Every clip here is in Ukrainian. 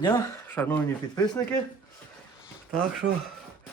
Дня, шановні підписники. Так що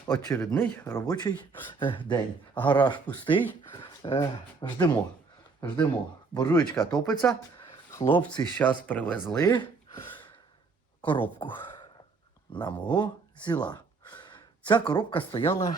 очередний робочий е, день. Гараж пустий. Е, Ждемо. Ждемо. Буржуєчка топиться. Хлопці зараз привезли коробку на мого зіла. Ця коробка стояла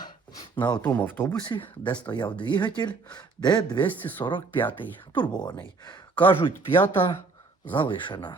на тому автобусі, де стояв двигатель, де 245 турбований. Кажуть, п'ята завишена.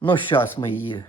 Ну, зараз ми її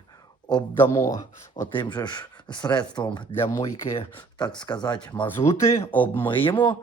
обдамо отим же ж средством для мойки, так сказати, мазути, обмиємо,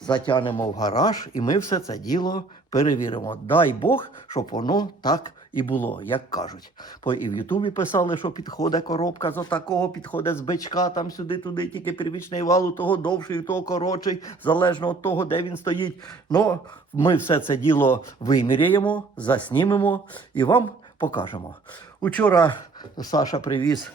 затягнемо в гараж, і ми все це діло перевіримо. Дай Бог, щоб воно так і було, як кажуть. Бо і в Ютубі писали, що підходить коробка з отакого, підходить з бичка, там сюди-туди, тільки первічний вал, у того довший, у того коротший, залежно від того, де він стоїть. Ну, ми все це діло виміряємо, заснімемо і вам покажемо. Учора Саша привіз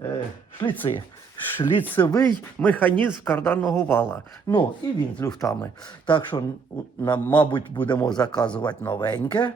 е, шліци. Шліцевий механізм карданного вала. Ну, і він з люфтами. Так що нам, мабуть, будемо заказувати новеньке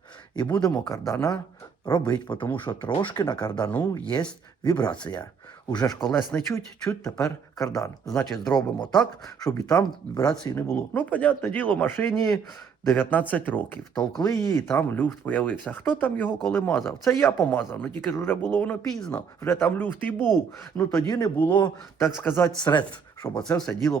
і будемо кардана робити, тому що трошки на кардану є вібрація. Уже ж колес не чуть, чуть тепер кардан. Значить, зробимо так, щоб і там вібрації не було. Ну, понятне діло, машині 19 років. Толкли її, там люфт появився. Хто там його коли мазав? Це я помазав. Ну тільки ж вже було воно пізно, вже там люфт і був. Ну тоді не було, так сказати, средств, щоб оце все діло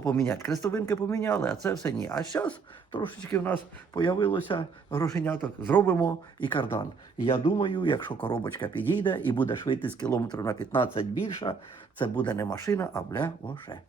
поміняти. Крестовинки поміняли, а це все ні. А зараз трошечки в нас появилося грошеняток. Зробимо і кардан. Я думаю, якщо коробочка підійде і буде швидкість кілометрів на 15 більша, це буде не машина, а бля воше.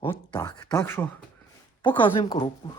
От так. Так що показуємо коробку.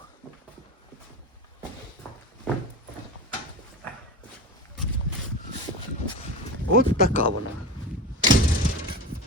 От така вона.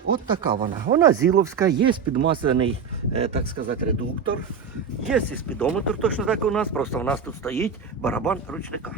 От така вона. Вона зіловська, є підмасляний, е, так сказати, редуктор. Є і спідометр, точно так у нас, просто у нас тут стоїть барабан ручника.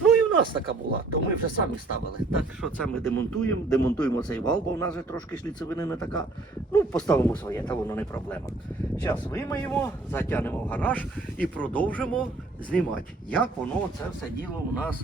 Ну і в нас така була, то ми вже самі ставили. Так що це ми демонтуємо, демонтуємо цей вал, бо в нас же трошки шліцевини не така. Ну, поставимо своє, та воно не проблема. Зараз вимиємо, затягнемо в гараж і продовжимо знімати, як воно це все діло у нас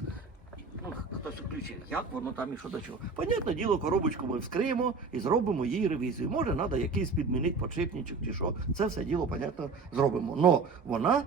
ну, хтось включив, як воно там і що до чого. Понятне діло, коробочку ми вскриємо і зробимо її ревізію. Може, треба якийсь підмінити подшипничок чи що. Це все діло, понятно, зробимо. Но вона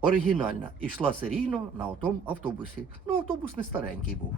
оригінальна і йшла серійно на отому автобусі. Ну, автобус не старенький був.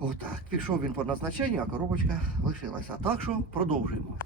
Отак, пішов він по назначенню, а коробочка лишилася. Так що продовжуємо.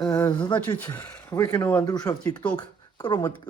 Е, значить, викинув Андрюша в коромет-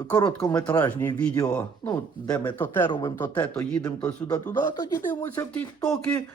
короткометражні відео, ну, де ми то те робимо, то те, то їдемо, то сюди, туди. А тоді дивимося в Тіктокі.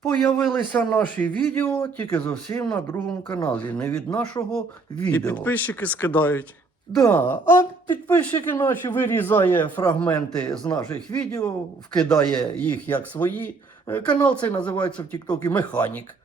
Появилися наші відео тільки зовсім на другому каналі, не від нашого відео. І підписчики скидають. Да, а підписчики наші вирізає фрагменти з наших відео, вкидає їх як свої. Е, Канал цей називається в Тіктокі Механік.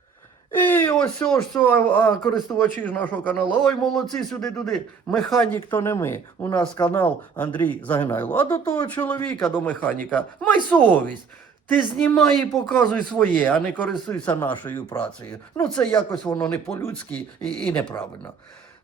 І ось ось що, а, користувачі ж нашого каналу. Ой, молодці сюди-туди. Механік то не ми. У нас канал Андрій Загинайло. А до того чоловіка, до механіка, май совість. Ти знімай і показуй своє, а не користуйся нашою працею. Ну це якось воно не по-людськи і, і неправильно.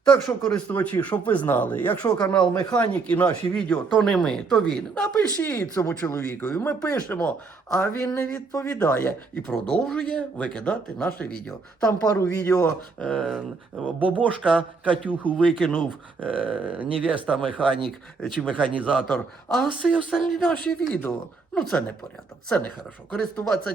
Так що, користувачі, щоб ви знали, якщо канал Механік і наші відео, то не ми, то він. Напишіть цьому чоловікові. Ми пишемо, а він не відповідає і продовжує викидати наше відео. Там пару відео е, Бобошка Катюху викинув, е, невеста механік чи механізатор, а всі остальні наші відео. Ну це не порядок, це не хорошо. Користуватися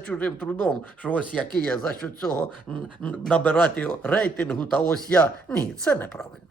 чужим трудом, що ось який я за що цього набирати рейтингу, та ось я. Ні, це неправильно.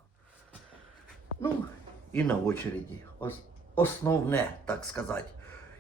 Ну, і на очереді. Ос- основне, так сказати.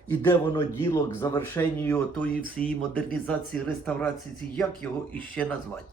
Іде воно діло к завершенню тої всієї модернізації, реставрації, як його іще назвати.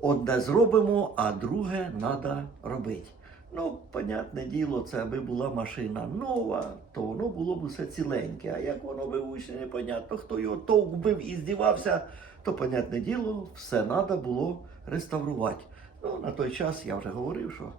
Одне зробимо, а друге треба робити. Ну, понятне діло, це аби була машина нова, то воно було б усе ціленьке. А як воно ще непонятно, хто його товк бив і здівався, то, понятне діло, все треба було реставрувати. Ну, на той час я вже говорив, що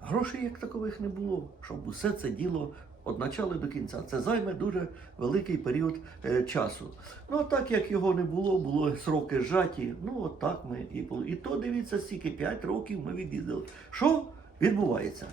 грошей як такових не було, щоб усе це діло від начала до кінця. Це займе дуже великий період е, часу. Ну, а так як його не було, було сроки зжаті, ну от так ми і були. І то дивіться, стільки 5 років ми від'їздили. Що відбувається?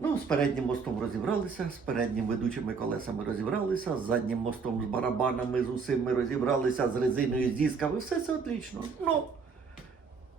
Ну, з переднім мостом розібралися, з переднім ведучими колесами розібралися, з заднім мостом, з барабанами, з усім ми розібралися, з резиною, з дисками, все це отлично. Ну,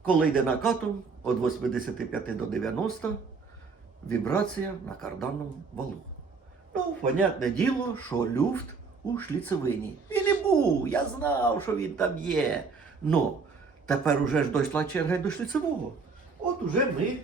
коли йде накатом від 85 до 90, вібрація на карданному валу. Ну, понятне діло, що люфт у шліцевині. Він і був, я знав, що він там є. Ну, тепер уже ж дійшла черга й до шліцевого. От уже ми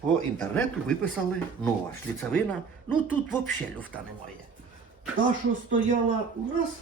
по інтернету виписали нова шліцевина. Ну тут взагалі люфта немає. Та, що стояла у нас,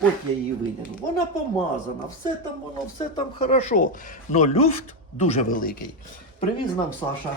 от я її виняв, вона помазана, все там воно, все там хорошо. Но люфт дуже великий. Привіз нам Саша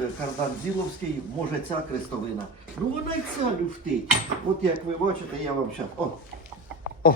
е, Кардан Зіловський, може ця крестовина. Ну вона й ця люфтить. От як ви бачите, я вам зараз. О! О!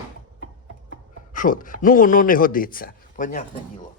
Що? Ну воно не годиться, понятне діло.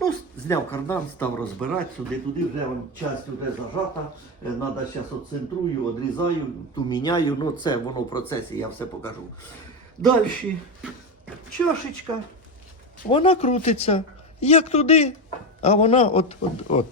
Ну, зняв кардан, став розбирати сюди, туди вже вон, часть вже зажата. Треба зараз оцентрую, одрізаю, ту міняю. Ну, це воно в процесі, я все покажу. Далі. Чашечка. Вона крутиться. Як туди, а вона от, от, от.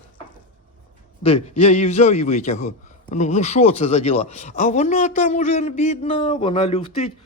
Де? Я її взяв і витягав. Ну, ну що це за діла? А вона там уже бідна, вона люфтить.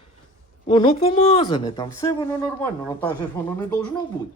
Воно помазане, там все воно нормально, але так же воно не должно бути.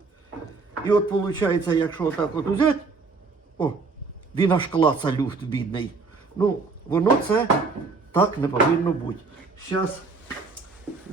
І от виходить, якщо отак от взяти, о, він аж клаца люфт бідний. Ну, воно це так не повинно бути. Зараз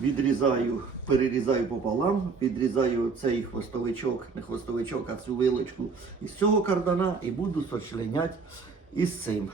відрізаю, перерізаю пополам, відрізаю цей хвостовичок, не хвостовичок, а цю вилочку із цього кардана і буду сочленяти із цим.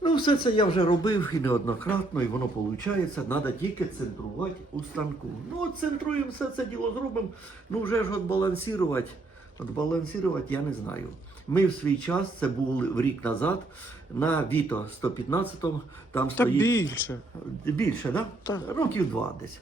Ну, все це я вже робив і неоднократно, і воно виходить, треба тільки центрувати у станку. Ну, от центруємо все це діло зробимо. Ну, вже ж от балансувати, от балансувати я не знаю. Ми в свій час, це був в рік назад, на Віто 115 там Та стоїть. більше. Більше, да? Так. Років два десь.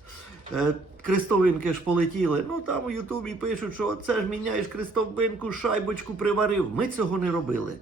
Е, Крестовинки ж полетіли. Ну там у Ютубі пишуть, що це ж міняєш крестовинку, шайбочку приварив. Ми цього не робили.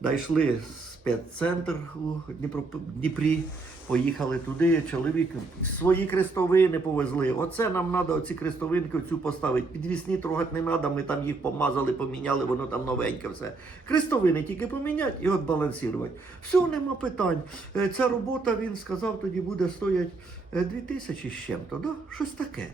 Дійшли спеццентр у Дніпрі, поїхали туди. Чоловік свої крестовини повезли. Оце нам треба оці крестовинки оцю поставити. Підвісні трогати не треба, ми там їх помазали, поміняли, воно там новеньке все. Крестовини тільки поміняти і от балансувати. Все, нема питань. Е, Ця робота, він сказав, тоді буде стоять е, 2000 з чим-то, да? щось таке.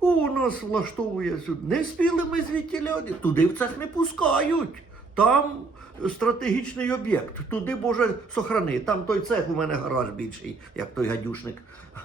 О, нас влаштовує сюди. Не спіли ми звідтіля. Туди в цех не пускають. Там стратегічний об'єкт. Туди, Боже, сохрани. Там той цех у мене гараж більший, як той гадюшник.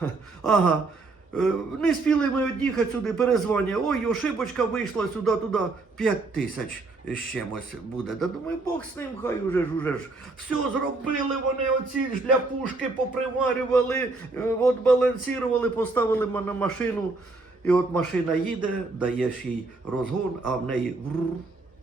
Ага. Е, Не спіли ми од'їхати сюди, перезвонює. Ой, ошибочка вийшла сюди, туди. П'ять тисяч з чимось буде. Да думаю, Бог з ним, хай уже ж уже ж. Все зробили вони оці для пушки поприварювали, е, от балансірували, поставили на машину. І от машина їде, даєш їй розгон, а в неї врур,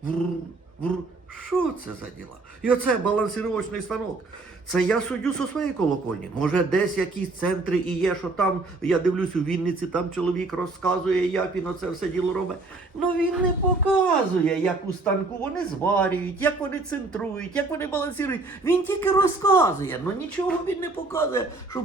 врур, врур. Що це за діла? І оце балансировочний станок. Це я суддю со своєї колокольні. Може, десь якісь центри і є, що там, я дивлюсь у Вінниці, там чоловік розказує, як він оце все діло робить. Ну він не показує, як у станку вони зварюють, як вони центрують, як вони балансують. Він тільки розказує, ну нічого він не показує, щоб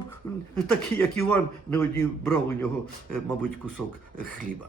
такий, як Іван, не одібрав у нього, е, мабуть, кусок е, хліба.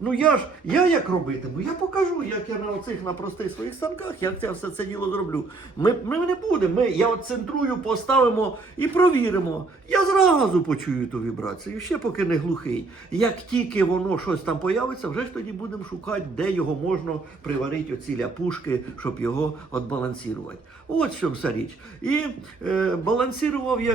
Ну я ж, я як робитиму, я покажу, як я на оцих на простих своїх станках, як це все це діло зроблю. Ми, ми не будемо. Ми, я от центрую, поставимо і провіримо. Я зразу почую ту вібрацію, ще поки не глухий. Як тільки воно щось там появиться, вже ж тоді будемо шукати, де його можна приварити оці ляпушки, щоб його отбалансувати. От що вся річ. І е, балансував я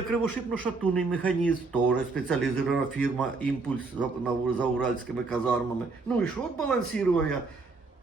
кривошипно-шатунний механізм, теж спеціалізована фірма Імпульс за, за уральськими казармами. Ну і що балансував я?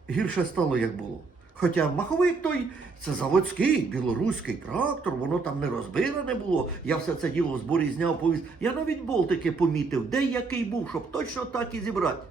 Гірше стало, як було. Хоча маховик той, це заводський, білоруський трактор, воно там не розбиране було. Я все це діло в зборі зняв, повіз. Я навіть болтики помітив, де який був, щоб точно так і зібрати.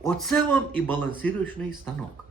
Оце вам і балансировочний станок.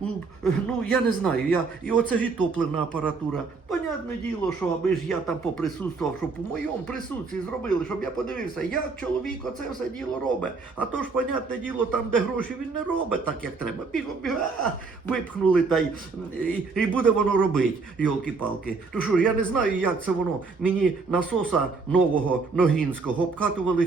Ну, Ну, я не знаю, я, і оце топливна апаратура. Понятне діло, що аби ж я там поприсутствував, щоб у моєму присутстві зробили, щоб я подивився, як чоловік оце все діло робить. А то ж, понятне діло, там, де гроші він не робить так, як треба. Бігом, бігом, а, випхнули та й, і, і буде воно робити, йолки-палки. То що ж, я не знаю, як це воно. Мені насоса нового ногінського обкатували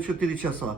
4 часа.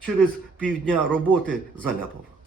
Через півдня роботи заляпав.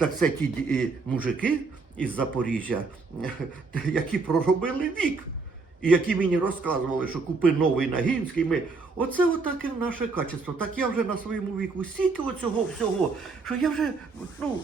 Так це ті мужики із Запоріжжя, які проробили вік. І які мені розказували, що купи новий Нагінський, ми. Оце отаке наше качество. Так я вже на своєму віку стільки оцього всього, що я вже ну,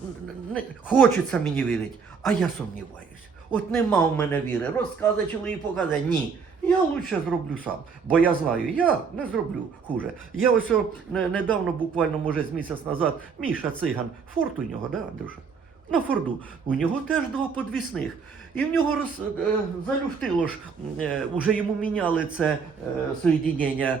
не, хочеться мені вірити, а я сумніваюся. От нема в мене віри. Розкази чоловік показує. Ні. Я лучше зроблю сам, бо я знаю, я не зроблю хуже. Я ось недавно, буквально, може, з місяць назад, Міша Циган, форт у нього, да, Андрюша? На Форду. У нього теж два подвісних. І в нього роз, е, залюфтило ж, е, уже йому міняли це е, соєдінення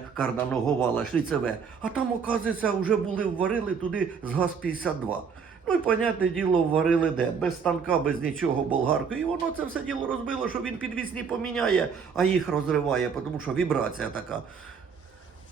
карданого вала, шліцеве. А там, оказується, вже були вварили туди з ГАЗ-52. Ну і, понятне діло, вварили де? Без станка, без нічого, болгарку. І воно це все діло розбило, що він підвісні поміняє, а їх розриває, тому що вібрація така.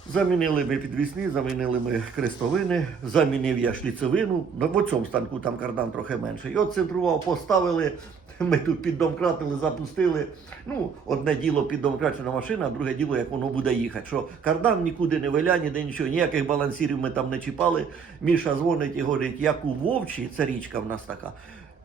Замінили ми підвісні, замінили ми крестовини, замінив я шліцевину. Ну, в цьому станку там кардан трохи менший. І от центрував, поставили. Ми тут піддомкратили, запустили. Ну, одне діло піддомкрачена машина, а друге діло, як воно буде їхати. Що кардан нікуди не виля, ніде нічого, ніяких балансірів ми там не чіпали. Міша дзвонить і говорить, як у Вовчі, це річка в нас така.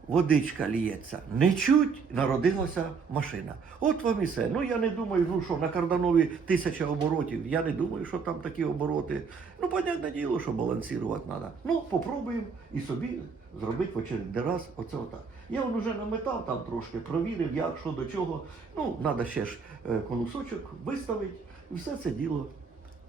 Водичка ліється. Не чуть народилася машина. От вам і все. Ну я не думаю, ну що на карданові тисяча оборотів. Я не думаю, що там такі обороти. Ну, понятне діло, що балансувати треба. Ну, попробуємо і собі зробити в очередний раз оце отак. Я он уже наметав там трошки, провірив, як, що до чого. Ну, треба ще ж е, конусочок виставити і все це діло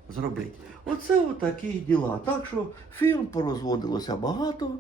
зробити. Оце отакі діла. Так що фільм порозводилося багато,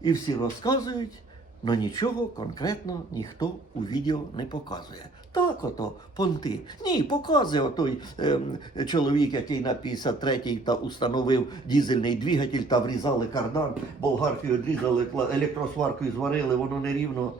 і всі розказують, але нічого конкретно ніхто у відео не показує. Так ото понти. Ні, показує отой ем, чоловік, який на 53-й та установив дізельний двигатель та врізали кардан, болгарфію відрізали, електросваркою зварили, воно нерівно.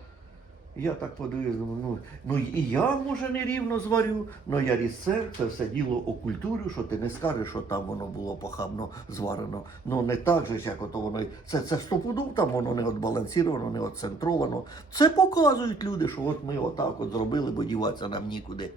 Я так подивився, ну, ну і я, може, нерівно зварю, але я різцем це все діло окультурю, що ти не скажеш, що там воно було похабно зварено. Ну не так же, як ото воно. Це, це стопудов, там воно не отбалансіровано, не отцентровано. Це показують люди, що от ми отак от зробили, бо діватися нам нікуди.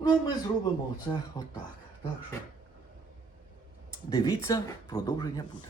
Ну, ми зробимо це отак. Так що дивіться, продовження буде.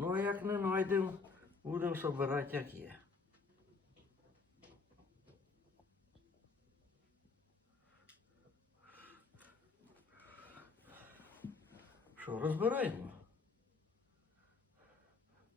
Ну, а як не знайдемо, будемо собирати, як є. Що, розбираємо?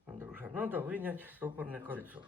Андрюша, треба виняти стопорне кольцо.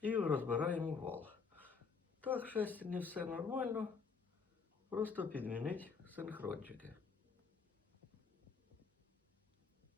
І розбираємо вал. Так, щастя, не все нормально. Просто підмінити синхрончики.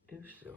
І все.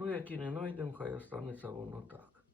Ну, як і не знайдемо, хай останеться воно так.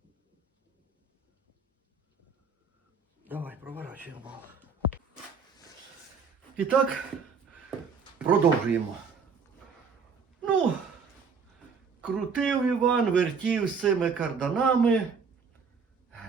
Давай, проворачуємо. І так, продовжуємо. Ну, крутив Іван, вертів з цими карданами.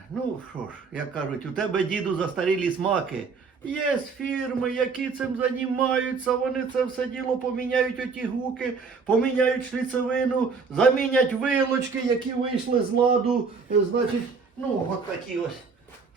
Ну що ж, як кажуть, у тебе, діду, застарілі смаки. Є фірми, які цим займаються, вони це все діло поміняють оті гуки, поміняють шліцевину, замінять вилочки, які вийшли з ладу. Е, Значить, ну, от такі ось.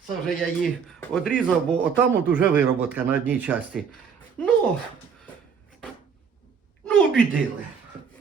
Це вже я її одрізав, бо отам от уже вироботка на одній часті. Ну, ну, обідили.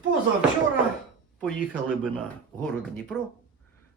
Позавчора поїхали би на город Дніпро,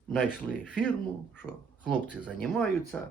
знайшли фірму, що хлопці займаються.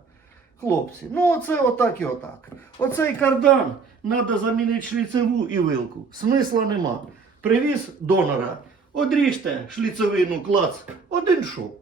Хлопці, ну оце отак і отак. Оцей кардан треба замінити шліцеву і вилку. Смисла нема. Привіз донора. Одріжте шліцевину, клац, один шов.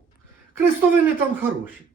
Крестовини там хороші.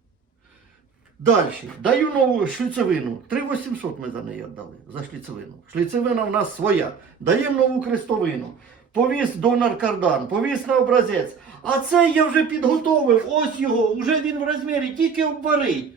Далі. Даю нову шліцевину. 3800 ми за неї віддали, за шліцевину. Шліцевина в нас своя. Даємо нову крестовину. Повіз донор кардан, повіз на образець. А цей я вже підготовив. Ось його, вже він в розмірі, тільки обварить.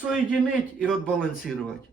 Соєдінить і відбалансувати.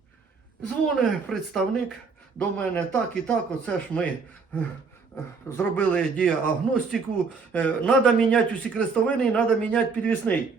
Дзвонить представник до мене, так і так, оце ж ми. е, е, Зробили діагностику. Треба міняти усі крестовини і треба міняти підвісний.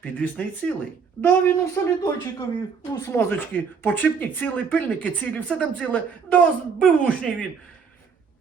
Підвісний цілий. Да, він у солідольчикові, у смазочці. Почипник цілий, пильники цілі, все там ціле. Да, бивушний він.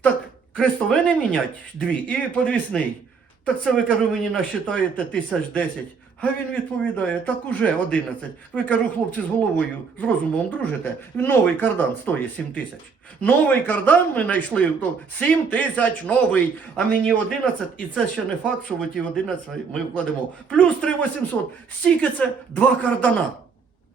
Так, крестовини мінять дві і подвісний. Так це ви кажу, мені насчитаєте тисяч десять. А він відповідає, так уже 11. Ви кажу, хлопці з головою, з розумом дружите. Новий кардан стоїть 7 тисяч. Новий кардан ми знайшли, то 7 тисяч новий, а мені 11, і це ще не факт, що в ті 11 ми вкладемо. Плюс 3800. Стільки це два кардана.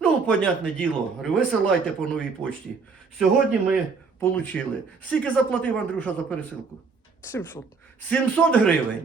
Ну, понятне діло, висилайте по новій почті. Сьогодні ми отримали. Скільки заплатив Андрюша за пересилку? 700. 700 гривень.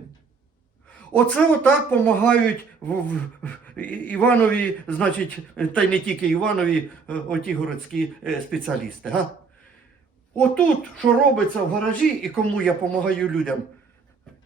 Оце отак допомагають Іванові, значить, та й не тільки Іванові, е, оті городські е, спеціалісти. Га? Отут, що робиться в гаражі і кому я допомагаю людям,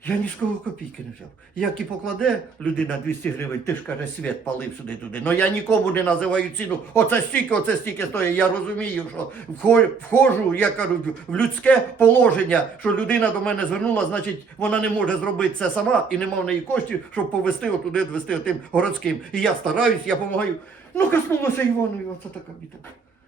я ні з кого копійки не взяв. Як і покладе людина 200 гривень, ти ж каже, світ палив сюди туди. Ну я нікому не називаю ціну. Оце стільки, оце стільки стоїть. Я розумію, що вхо- входжу, я кажу, в людське положення, що людина до мене звернула, значить, вона не може зробити це сама і нема в неї коштів, щоб повести отуди, відвести тим городським. І я стараюсь, я допомагаю. Ну, коснулося Іванові, оце така біда.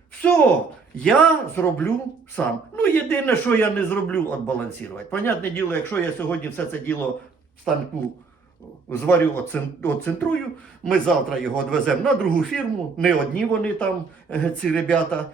Все, я зроблю сам. Ну, єдине, що я не зроблю, отбалансувати. Понятне діло, якщо я сьогодні все це діло в станку зварю, оцен- оцентрую, ми завтра його відвеземо на другу фірму, не одні вони там, е, ці ребята.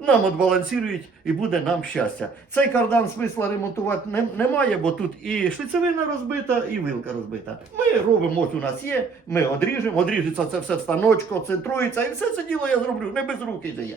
Нам отбалансують і буде нам щастя. Цей кардан смисла ремонтувати не, немає, бо тут і шліцевина розбита, і вилка розбита. Ми робимо, ось у нас є, ми одріжемо, одріжеться це все в станочку, центрується, і все це діло я зроблю, не без руки я.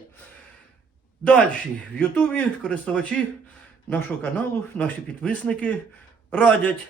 Далі в Ютубі користувачі нашого каналу, наші підписники радять,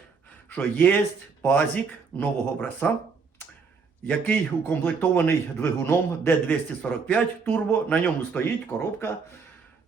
що є пазік нового образця, який укомплектований двигуном D245 турбо. На ньому стоїть коробка,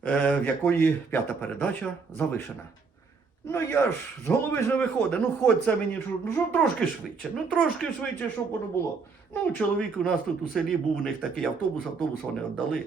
е, в якої п'ята передача завишена. Ну я ж з голови ж не виходить. Ну хоч це мені ну, трошки швидше. Ну трошки швидше, щоб воно було. Ну, чоловік у нас тут у селі був у них такий автобус, автобус вони віддали.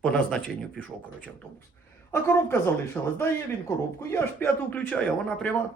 По назначенню пішов, коротше, автобус. А коробка залишилась. Дає він коробку. Я ж п'яту включаю, а вона пряма.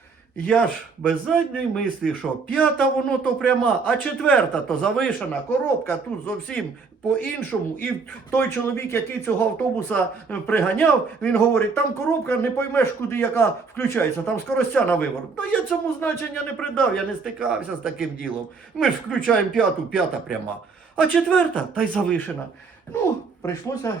Я ж без задньої мислі, що п'ята воно то пряма, а четверта то завишена коробка тут зовсім по-іншому. І той чоловік, який цього автобуса е, приганяв, він говорить, там коробка не поймеш, куди яка включається, там скоростя на виворот. Ну я цьому значення не придав, я не стикався з таким ділом. Ми ж включаємо п'яту, п'ята пряма. А четверта та й завишена. Ну, прийшлося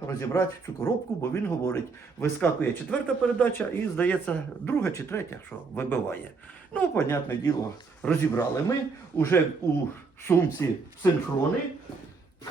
розібрати цю коробку, бо він говорить, вискакує четверта передача і, здається, друга чи третя, що вибиває. Ну, понятне діло, розібрали ми уже у сумці синхрони.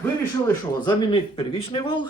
Вирішили, що замінити первічний вал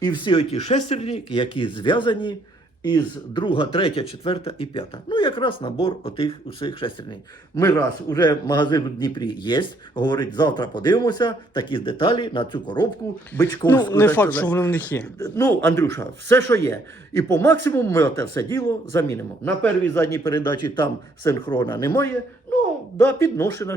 і всі оті шестерні, які зв'язані із друга, третя, четверта і п'ята. Ну, якраз набор отих усіх шестерней. Ми раз, уже магазин у Дніпрі є, говорить, завтра подивимося такі деталі на цю коробку бичковську. Ну, не факт, сказати. що вони в них є. Ну, Андрюша, все, що є. І по максимуму ми оте все діло замінимо. На первій задній передачі там синхрона немає. Ну, да, підношена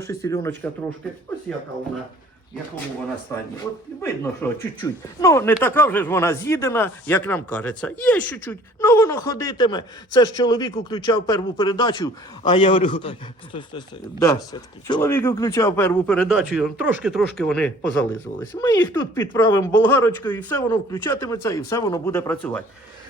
шестереночка трошки. Ось яка вона. В якому вона стані. От видно, що чуть-чуть. Ну, не така вже ж вона з'їдена, як нам кажеться. Є чуть-чуть. Ну, воно ходитиме. Це ж чоловік включав перву передачу, а я говорю. Стой, стой, стой. Да. Чоловік включав перву передачу, і трошки-трошки вони позализувались. Ми їх тут підправимо болгарочкою, і все воно включатиметься, і все воно буде працювати.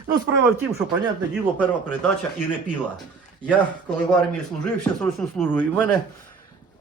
Ну, справа в тім, що, понятне діло, перша передача і репіла. Я, коли в армії служив, ще срочну службу, і в мене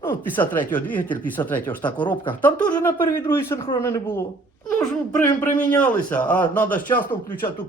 ну, 53-го двигатель, 53-го ж та коробка. Там теж на первій другій синхрони не було. Ну ж при, примінялися, а треба часто включати ту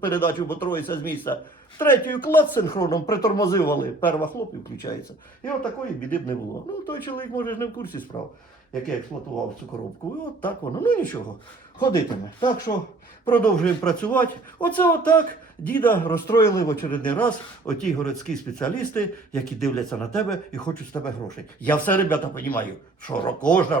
передачу, бо троїться з місця. Третьою клад синхроном притормозивали. Перва хлоп і включається. І от такої біди б не було. Ну, той чоловік, може, ж не в курсі справ, як я експлуатував цю коробку. І от так воно. Ну нічого, ходитиме. Так що продовжуємо працювати. Оце отак діда розстроїли в очередний раз оті городські спеціалісти, які дивляться на тебе і хочуть з тебе грошей. Я все, ребята, розумію, що кожна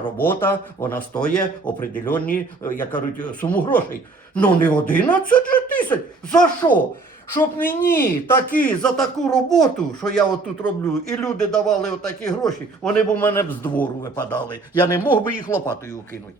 робота вона стоїть определенні, е, як кажуть, суму грошей. Ну не 11 же тисяч. За що? Щоб мені такі за таку роботу, що я от тут роблю, і люди давали отакі гроші, вони б у мене б з двору випадали. Я не мог би їх лопатою кинути.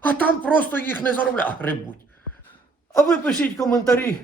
А там просто їх не заробля грибуть. А ви пишіть коментарі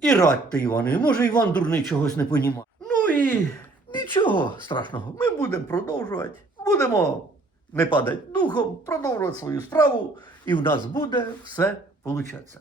і радьте Іванові. Може, Іван дурний чогось не понімає. Ну і нічого страшного. Ми будемо продовжувати. Будемо не падати духом, продовжувати свою справу, і в нас буде все получатися.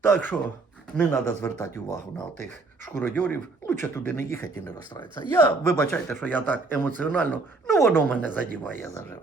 Так що не треба звертати увагу на тих шкуродьорів, лучше туди не їхати і не розстраються. Я, вибачайте, що я так емоціонально, ну воно мене задіває заживе.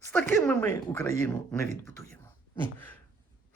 З такими ми Україну не відбудуємо. Ні.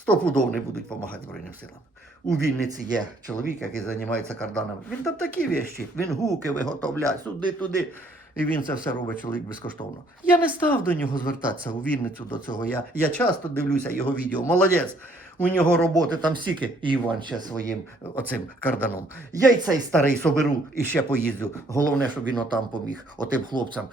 Стопудов не будуть допомагати Збройним силам. У Вінниці є чоловік, який займається карданами. Він там такі вещі, він гуки виготовляє, сюди, туди. І він це все робить чоловік безкоштовно. Я не став до нього звертатися у Вінницю до цього. Я, я часто дивлюся його відео. Молодець. У нього роботи там стільки, і Іван ще своїм е, оцим карданом. Я й цей старий соберу і ще поїздю. Головне, щоб він отам поміг, отим хлопцям,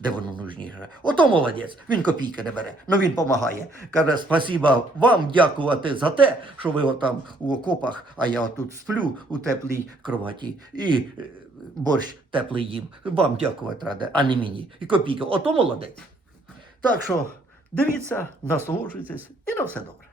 де воно нужніше. Ото молодець, він копійки не бере, але він допомагає. Каже, спасіба вам дякувати за те, що ви отам у окопах, а я тут сплю у теплій кроваті і е, борщ теплий їм. Вам дякувати ради, а не мені. І копійки. Ото молодець. Так що дивіться, насолоджуйтесь і на все добре.